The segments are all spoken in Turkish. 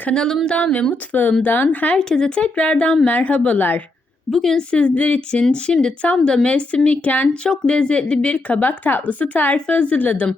Kanalımdan ve mutfağımdan herkese tekrardan merhabalar. Bugün sizler için şimdi tam da mevsimiyken çok lezzetli bir kabak tatlısı tarifi hazırladım.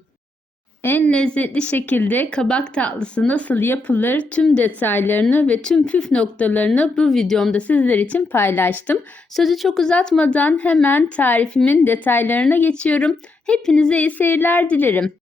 En lezzetli şekilde kabak tatlısı nasıl yapılır tüm detaylarını ve tüm püf noktalarını bu videomda sizler için paylaştım. Sözü çok uzatmadan hemen tarifimin detaylarına geçiyorum. Hepinize iyi seyirler dilerim.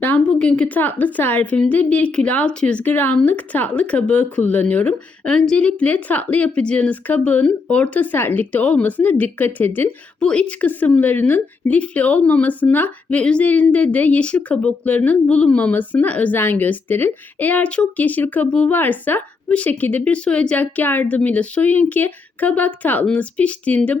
Ben bugünkü tatlı tarifimde 1 kilo 600 gramlık tatlı kabağı kullanıyorum. Öncelikle tatlı yapacağınız kabağın orta sertlikte olmasına dikkat edin. Bu iç kısımlarının lifli olmamasına ve üzerinde de yeşil kabuklarının bulunmamasına özen gösterin. Eğer çok yeşil kabuğu varsa bu şekilde bir soyacak yardımıyla soyun ki kabak tatlınız piştiğinde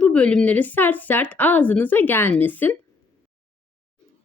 bu bölümleri sert sert ağzınıza gelmesin.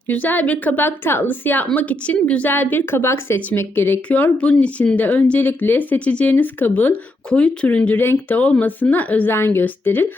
Güzel bir kabak tatlısı yapmak için güzel bir kabak seçmek gerekiyor. Bunun için de öncelikle seçeceğiniz kabın koyu turuncu renkte olmasına özen gösterin.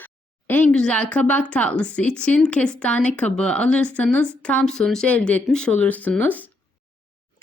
En güzel kabak tatlısı için kestane kabağı alırsanız tam sonuç elde etmiş olursunuz.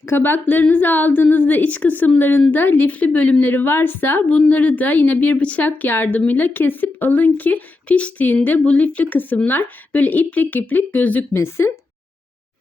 Kabaklarınızı aldığınızda iç kısımlarında lifli bölümleri varsa bunları da yine bir bıçak yardımıyla kesip alın ki piştiğinde bu lifli kısımlar böyle iplik iplik gözükmesin.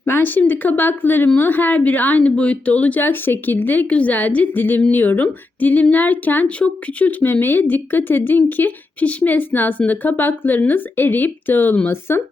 Ben şimdi kabaklarımı her biri aynı boyutta olacak şekilde güzelce dilimliyorum. Dilimlerken çok küçültmemeye dikkat edin ki pişme esnasında kabaklarınız eriyip dağılmasın.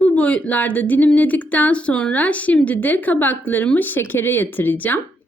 Bu boyutlarda dilimledikten sonra şimdi de kabaklarımı şekere yatıracağım.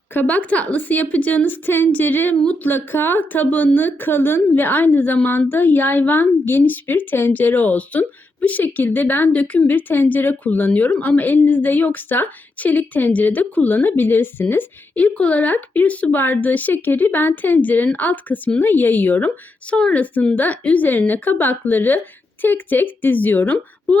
Kabak tatlısı yapacağınız tencere mutlaka tabanı kalın ve aynı zamanda yayvan geniş bir tencere olsun. Bu şekilde ben döküm bir tencere kullanıyorum ama elinizde yoksa çelik tencerede kullanabilirsiniz. İlk olarak bir su bardağı şekeri ben tencerenin alt kısmına yayıyorum. Sonrasında üzerine kabakları tek tek diziyorum. Bu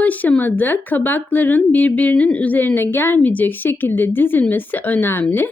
aşamada kabakların birbirinin üzerine gelmeyecek şekilde dizilmesi önemli.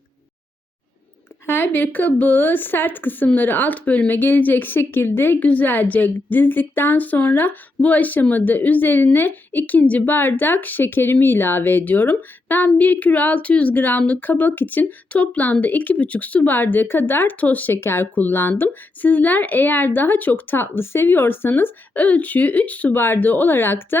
Her bir kabağı sert kısımları alt bölüme gelecek şekilde güzelce dizdikten sonra bu aşamada üzerine ikinci bardak şekerimi ilave ediyorum. Ben 1 kilo 600 gramlık kabak için toplamda 2,5 su bardağı kadar toz şeker kullandım. Sizler eğer daha çok tatlı seviyorsanız ölçüyü 3 su bardağı olarak da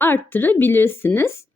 arttırabilirsiniz.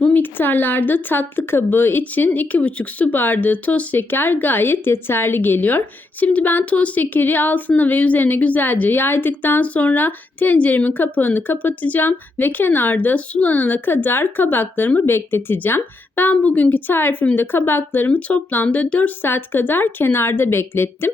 Bu miktarlarda tatlı kabağı için 2,5 su bardağı toz şeker gayet yeterli geliyor. Şimdi ben toz şekeri altına ve üzerine güzelce yaydıktan sonra tenceremin kapağını kapatacağım ve kenarda sulanana kadar kabaklarımı bekleteceğim. Ben bugünkü tarifimde kabaklarımı toplamda 4 saat kadar kenarda beklettim.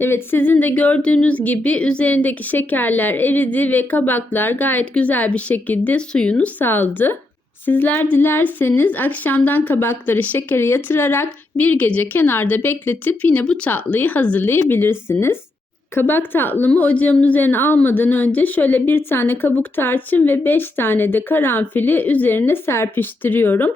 Evet sizin de gördüğünüz gibi üzerindeki şekerler eridi ve kabaklar gayet güzel bir şekilde suyunu saldı. Sizler dilerseniz akşamdan kabakları şekere yatırarak bir gece kenarda bekletip yine bu tatlıyı hazırlayabilirsiniz. Kabak tatlımı ocağımın üzerine almadan önce şöyle bir tane kabuk tarçın ve 5 tane de karanfili üzerine serpiştiriyorum.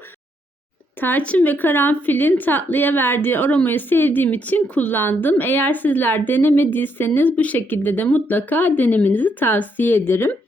Tarçın ve karanfilin tatlıya verdiği aromayı sevdiğim için kullandım. Eğer sizler denemediyseniz bu şekilde de mutlaka denemenizi tavsiye ederim.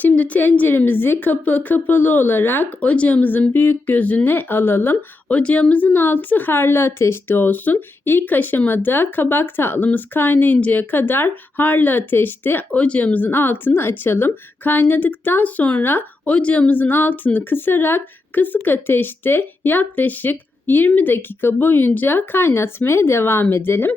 Şimdi tenceremizi kapı kapalı olarak ocağımızın büyük gözüne alalım. Ocağımızın altı harlı ateşte olsun. İlk aşamada kabak tatlımız kaynayıncaya kadar harlı ateşte ocağımızın altını açalım. Kaynadıktan sonra ocağımızın altını kısarak kısık ateşte yaklaşık 20 dakika boyunca kaynatmaya devam edelim.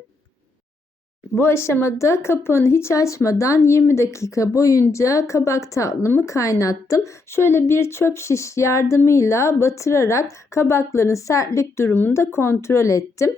Bu aşamada kapağını hiç açmadan 20 dakika boyunca kabak tatlımı kaynattım. Şöyle bir çöp şiş yardımıyla batırarak kabakların sertlik durumunu da kontrol ettim.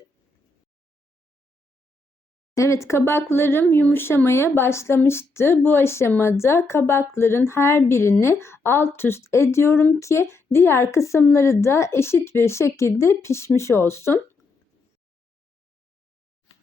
Evet kabaklarım yumuşamaya başlamıştı. Bu aşamada kabakların her birini alt üst ediyorum ki diğer kısımları da eşit bir şekilde pişmiş olsun.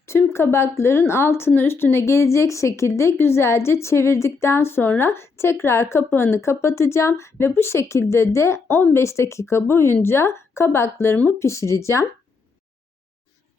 Tüm kabakların altına üstüne gelecek şekilde güzelce çevirdikten sonra tekrar kapağını kapatacağım ve bu şekilde de 15 dakika boyunca kabaklarımı pişireceğim.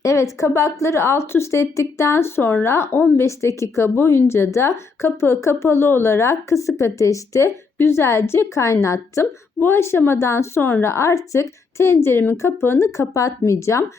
Evet kabakları alt üst ettikten sonra 15 dakika boyunca da kapağı kapalı olarak kısık ateşte güzelce kaynattım. Bu aşamadan sonra artık tenceremin kapağını kapatmayacağım.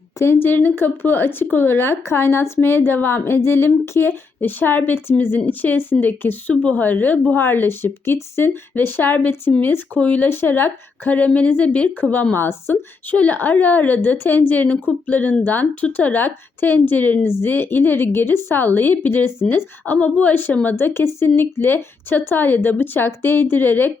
Tencerenin kapağı açık olarak kaynatmaya devam edelim ki e, şerbetimizin içerisindeki su buharı buharlaşıp gitsin ve şerbetimiz koyulaşarak karamelize bir kıvam alsın. Şöyle ara ara da tencerenin kuplarından tutarak tencerenizi ileri geri sallayabilirsiniz. Ama bu aşamada kesinlikle çatal ya da bıçak değdirerek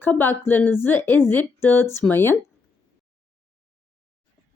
kabaklarınızı ezip dağıtmayın.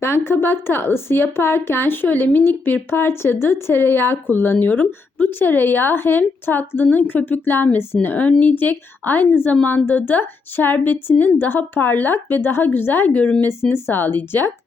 Ben kabak tatlısı yaparken şöyle minik bir parçada tereyağı kullanıyorum. Bu tereyağı hem tatlının köpüklenmesini önleyecek, aynı zamanda da şerbetinin daha parlak ve daha güzel görünmesini sağlayacak.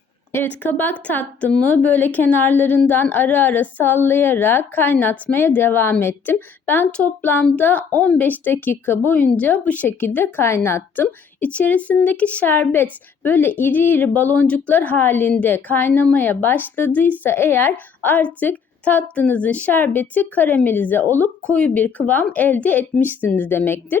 Evet kabak tatlımı böyle kenarlarından ara ara sallayarak kaynatmaya devam ettim. Ben toplamda 15 dakika boyunca bu şekilde kaynattım. İçerisindeki şerbet böyle iri iri baloncuklar halinde kaynamaya başladıysa eğer artık tatlınızın şerbeti karamelize olup koyu bir kıvam elde etmişsiniz demektir.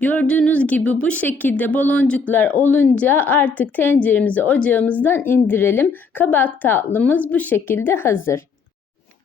Gördüğünüz gibi bu şekilde baloncuklar olunca artık tenceremizi ocağımızdan indirelim. Kabak tatlımız bu şekilde hazır.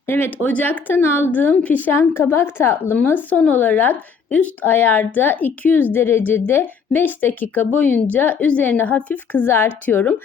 Evet ocaktan aldığım pişen kabak tatlımı son olarak üst ayarda 200 derecede 5 dakika boyunca üzerine hafif kızartıyorum.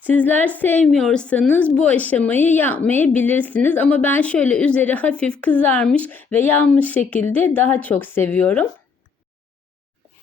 Sizler sevmiyorsanız bu aşamayı yapmayabilirsiniz ama ben şöyle üzeri hafif kızarmış ve yanmış şekilde daha çok seviyorum.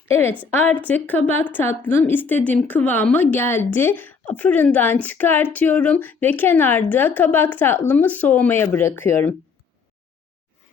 Evet artık kabak tatlım istediğim kıvama geldi. Fırından çıkartıyorum ve kenarda kabak tatlımı soğumaya bırakıyorum.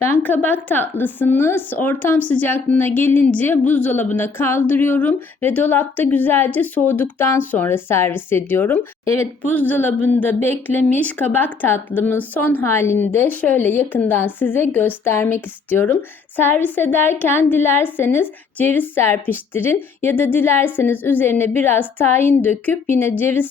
Ben kabak tatlısını ortam sıcaklığına gelince buzdolabına kaldırıyorum ve dolapta güzelce soğuduktan sonra servis ediyorum. Evet buzdolabında beklemiş kabak tatlımın son halinde şöyle yakından size göstermek istiyorum. Servis ederken dilerseniz ceviz serpiştirin ya da dilerseniz üzerine biraz tahin döküp yine ceviz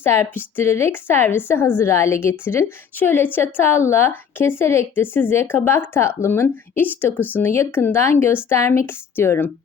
serpiştirerek servisi hazır hale getirin. Şöyle çatalla keserek de size kabak tatlımın iç dokusunu yakından göstermek istiyorum.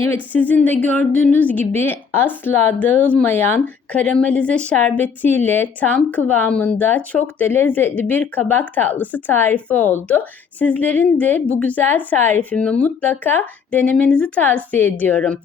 Evet sizin de gördüğünüz gibi asla dağılmayan karamelize şerbetiyle tam kıvamında çok da lezzetli bir kabak tatlısı tarifi oldu. Sizlerin de bu güzel tarifimi mutlaka denemenizi tavsiye ediyorum.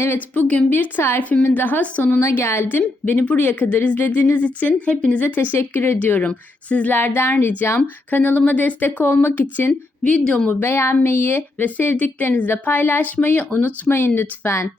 Evet bugün bir tarifimin daha sonuna geldim. Beni buraya kadar izlediğiniz için hepinize teşekkür ediyorum. Sizlerden ricam kanalıma destek olmak için videomu beğenmeyi ve sevdiklerinizle paylaşmayı unutmayın lütfen.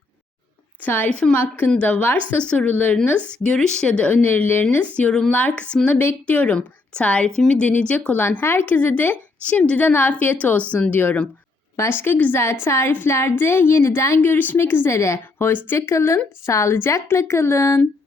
Tarifim hakkında varsa sorularınız, görüş ya da önerileriniz yorumlar kısmına bekliyorum. Tarifimi deneyecek olan herkese de şimdiden afiyet olsun diyorum. Başka güzel tariflerde yeniden görüşmek üzere. Hoşçakalın, sağlıcakla kalın.